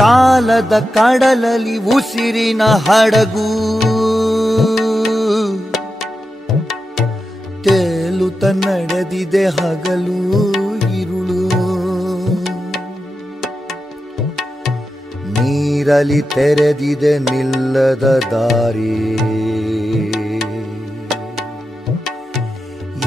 ಕಾಲದ ಕಡಲಲಿ ಉಸಿರಿನ ಹಡಗು. ತೇಲುತ ನಡೆದಿದೆ ಹಗಲು ಇರುಳು. ನೀರಲಿ ತೆರೆದಿದೆ ನಿಲ್ಲದ ದಾರಿ.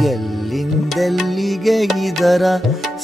ಎಲ್ಲಿಂದೆಲ್ಲಿಗೆ ಇದರ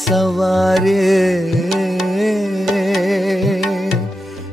ಸವಾರೇ?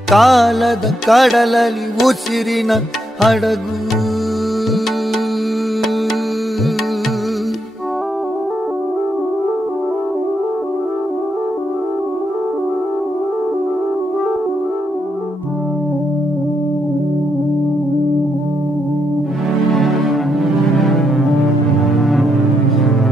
ಕಾಲದ ಕಡಲಲಿ ಉಸಿರಿನ ಹಡಗು.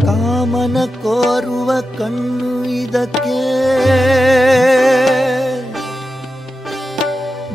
ಕಾಮನ ಕೋರುವ ಕಣ್ಣು ಇದಕ್ಕೆ.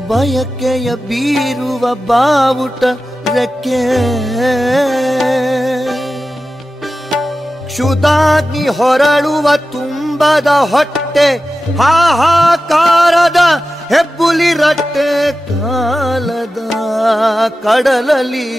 ಬಯಕೆಯ ಬೀರುವ ಬಾವುಟ ರೆಕ್ಕೆ. ಕ್ಷುದಾಗ್ನಿ ಹೊರಳುವ ತುಂಬದ ಹೊಟ್ಟೆ, ಹಾಹಾಕಾರದ ಹೆಬ್ಬುಲಿ ರಟ್ಟೆ ಕಾಲದ ಕಡಲಲಿ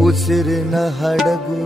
ಉಸಿರಿನ ಹಡಗು.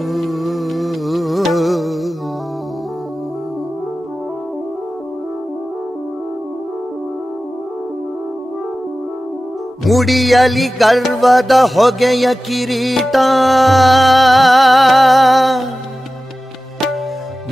ಮುಡಿಯಲಿ ಗರ್ವದ ಹೊಗೆಯ ಕಿರೀಟ.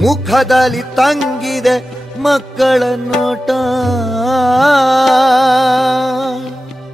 ಮುಖದಲ್ಲಿ ತಂಗಿದೆ ಮಕ್ಕಳ ನೋಟ.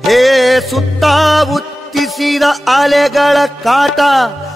ಹೇ ಸುತ್ತ ಉತ್ತಿಸಿದ ಅಲೆಗಳ ಕಾಟ,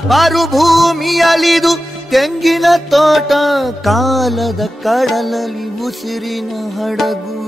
ಮರುಭೂಮಿಯಲಿದು ತೆಂಗಿನ ತೋಟ, ಕಾಲದ ಕಡಲಲ್ಲಿ ಉಸಿರಿನ ಹಡಗು.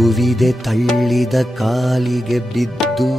ಮಗುವಿದೆ ತಳ್ಳಿದ ಕಾಲಿಗೆ ಬಿದ್ದು.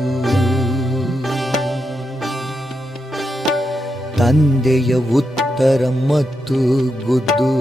ತಂದೆಯ ಉತ್ತರ ಮತ್ತು ಗುದ್ದು.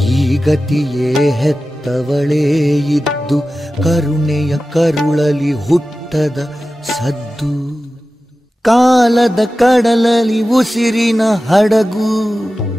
ಈ ಗತಿಯೇ ಹೆತ್ತವಳೇ ಇದ್ದು, ಕರುಣೆಯ ಕರುಳಲಿ ಹುಟ್ಟದ ಸದ್ದು. ಕಾಲದ ಕಡಲಲಿ ಉಸಿರಿನ ಹಡಗು.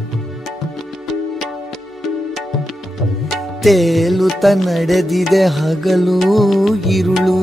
ತೇಲುತ್ತ ನಡೆದಿದೆ ಹಗಲು, ಇರುಳು.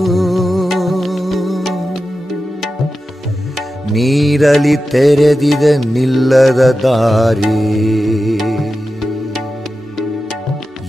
ನೀರಲಿ ತೆರೆದಿದೆ ನಿಲ್ಲದ ದಾರಿ.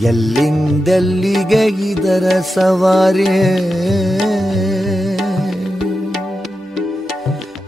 ಎಲ್ಲಿಂದೆಲ್ಲಿಗೆ ಇದರ ಸವಾರಿ?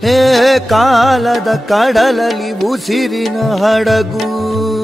ಹೇ ಕಾಲದ ಕಡಲಲಿ ಉಸಿರಿನ ಹಡಗು.